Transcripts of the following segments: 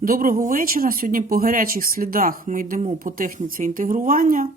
Доброго вечора. Сьогодні по гарячих слідах ми йдемо по техніці інтегрування.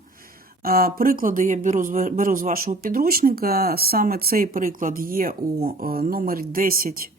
Приклади я беру, з- вашого підручника. Саме цей приклад є у е, номері 10,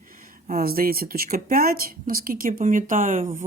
е, здається, точка 5, наскільки я пам'ятаю, в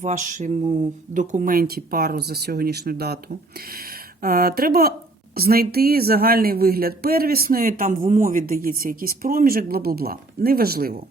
вашому документі пару за сьогоднішню дату. Е, Треба знайти загальний вигляд первісної, там в умові дається якийсь проміжок, бла бла бла. Неважливо.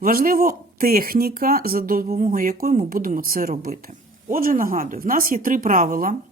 Важливо техніка, за допомогою якої ми будемо це робити. Отже, нагадую, в нас є три правила.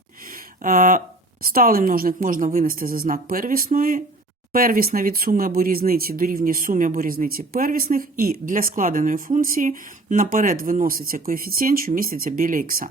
Е, Сталий множник можна винести за знак первісної. Первісна від суми або різниці дорівнює сумі або різниці первісних, і для складеної функції наперед виноситься коефіцієнт, що міститься біля ікса.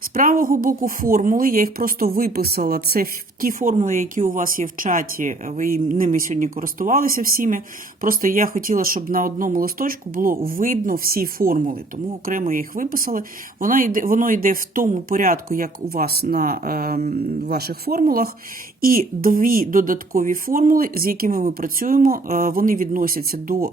З правого боку формули, я їх просто виписала. Це ті формули, які у вас є в чаті, ви ними сьогодні користувалися всіми. Просто я хотіла, щоб на одному листочку було видно всі формули, тому окремо я їх виписала. Воно йде, воно йде в тому порядку, як у вас на ем, ваших формулах. І дві додаткові формули, з якими ми працюємо, е, вони відносяться до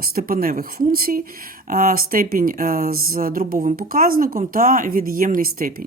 степеневих функцій, е, степінь е, з дробовим показником та від'ємний степінь.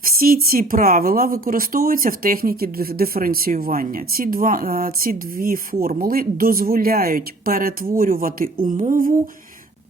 Всі ці правила використовуються в техніці диференціювання. Ці, два, е, ці дві формули дозволяють перетворювати умову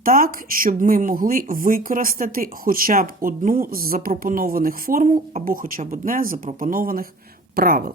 так, щоб ми могли використати хоча б одну з запропонованих формул або хоча б одне з запропонованих правил.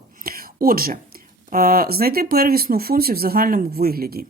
Отже, е, знайти первісну функцію в загальному вигляді.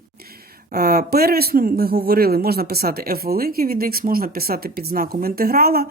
Е, Первісну ми говорили, можна писати f великий від x, можна писати під знаком інтеграла.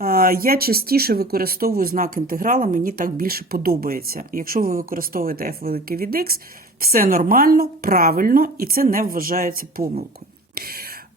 Е, Я частіше використовую знак інтеграла, мені так більше подобається. Якщо ви використовуєте f великий від x, все нормально, правильно, і це не вважається помилкою.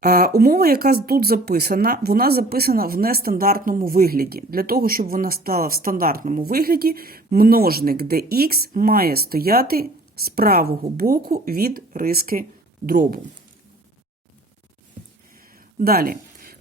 Е, Умова, яка тут записана, вона записана в нестандартному вигляді. Для того, щоб вона стала в стандартному вигляді, множник dx має стояти з правого боку від риски дробу. Далі.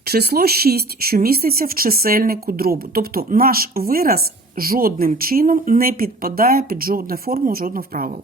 Число 6, що міститься в чисельнику дробу. Тобто наш вираз жодним чином не підпадає під жодну формулу, жодне правило.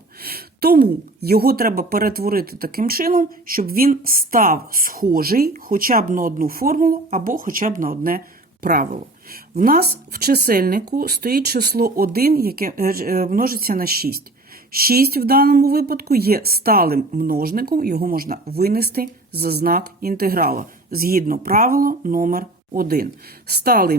Тому його треба перетворити таким чином, щоб він став схожий хоча б на одну формулу або хоча б на одне правило. В нас в чисельнику стоїть число 1, яке е, е, множиться на 6. 6 в даному випадку є сталим множником, його можна винести за знак інтеграла згідно правила номер 1. Сталий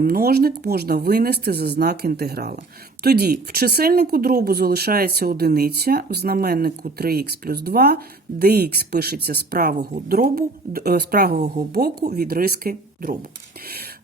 множник можна винести за знак інтеграла. Тоді в чисельнику дробу залишається одиниця, в знаменнику 3х плюс 2, dx пишеться з правого, дробу, е, з правого боку від риски дробу.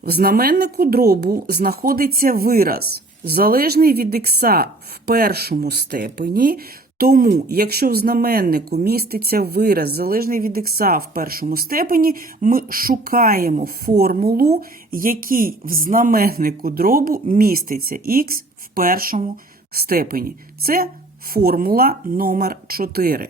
В знаменнику дробу знаходиться вираз, залежний від ікса в першому степені. Тому, якщо в знаменнику міститься вираз, залежний від ікса в першому степені, ми шукаємо формулу, якій в знаменнику дробу міститься х в першому степені. Це формула номер 4.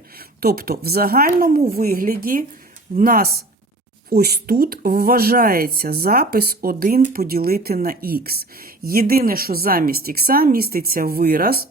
Тобто, в загальному вигляді в нас Ось тут вважається запис 1 поділити на х. Єдине, що замість х міститься вираз,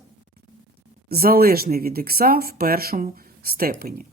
залежний від х в першому степені.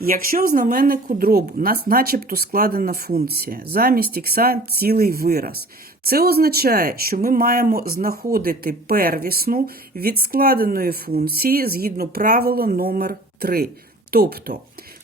Якщо в знаменнику дробу у нас начебто складена функція, замість х цілий вираз, це означає, що ми маємо знаходити первісну від складеної функції згідно правила номер 3. Тобто,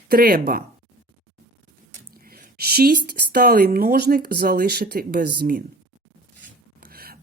треба 6 сталий множник залишити без змін.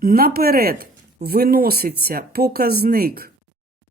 Наперед виноситься показник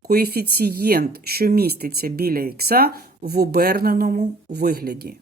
коефіцієнт, що міститься біля х в оберненому вигляді.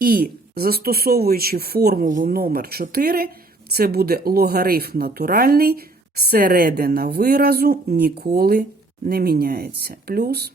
І застосовуючи формулу номер 4, це буде логарифм натуральний, середина виразу ніколи не міняється. Плюс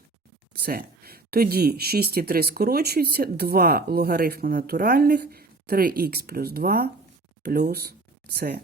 це. Тоді 6 і 3 скорочується, 2 логарифми натуральних, 3х плюс 2 плюс це.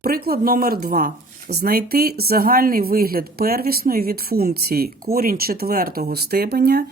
Приклад номер 2. Знайти загальний вигляд первісної від функції корінь четвертого степеня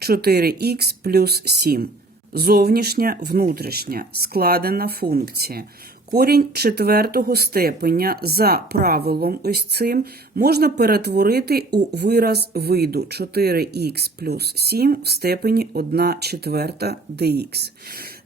4х плюс 7. Зовнішня, внутрішня, складена функція. Корінь четвертого степеня за правилом ось цим можна перетворити у вираз виду 4х плюс 7 в степені 1 четверта dx.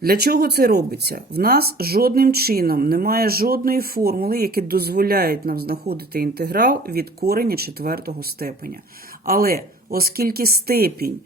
Для чого це робиться? В нас жодним чином немає жодної формули, які дозволяють нам знаходити інтеграл від кореня четвертого степеня. Але оскільки степінь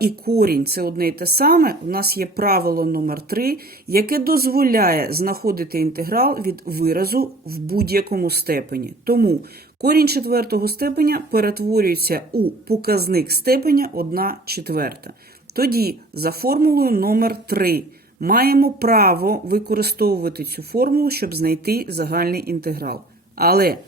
і корінь це одне і те саме, у нас є правило номер 3 яке дозволяє знаходити інтеграл від виразу в будь-якому степені. Тому корінь четвертого степеня перетворюється у показник степеня 1 четверта. Тоді за формулою номер 3 маємо право використовувати цю формулу, щоб знайти загальний інтеграл. Але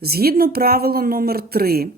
згідно правила номер 3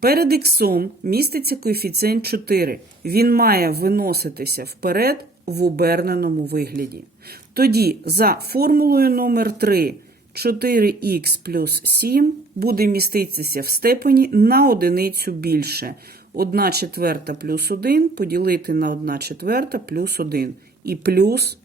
перед іксом міститься коефіцієнт 4. Він має виноситися вперед в оберненому вигляді. Тоді за формулою номер 3 4х плюс 7 буде міститися в степені на одиницю більше. 1 четверта плюс 1 поділити на 1 четверта плюс 1. І плюс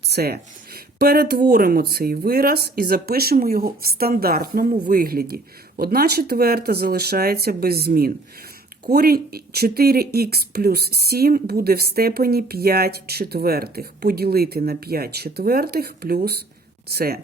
це. Перетворимо цей вираз і запишемо його в стандартному вигляді. 1 четверта залишається без змін. Корінь 4х плюс 7 буде в степені 5 четвертих. Поділити на 5 четвертих плюс це.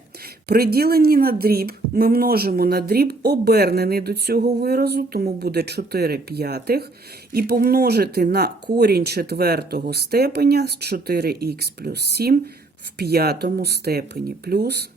При діленні на дріб ми множимо на дріб обернений до цього виразу, тому буде 4 п'ятих. І помножити на корінь четвертого степеня з 4х плюс 7 в п'ятому степені плюс.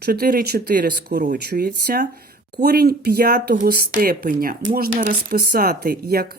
4 4 скорочується. Корінь п'ятого степеня можна розписати як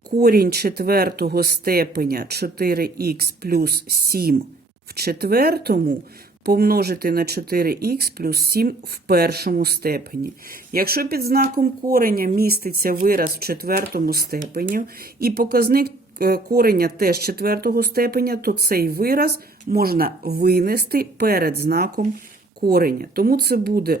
корінь четвертого степеня 4х плюс 7 в четвертому помножити на 4х плюс 7 в першому степені. Якщо під знаком кореня міститься вираз в четвертому степені і показник е, кореня теж четвертого степеня, то цей вираз можна винести перед знаком кореня. Тому це буде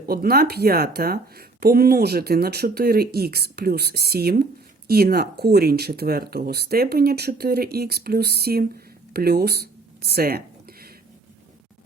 1 п'ята помножити на 4х плюс 7 і на корінь четвертого степеня 4х плюс 7 плюс це.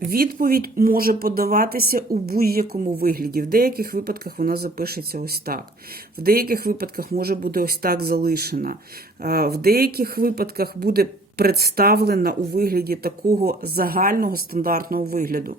Відповідь може подаватися у будь-якому вигляді. В деяких випадках вона запишеться ось так. В деяких випадках може бути ось так залишена. В деяких випадках буде представлена у вигляді такого загального стандартного вигляду.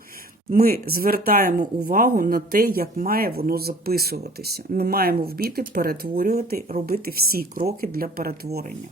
Ми звертаємо увагу на те, як має воно записуватися. Ми маємо вбіти перетворювати, робити всі кроки для перетворення.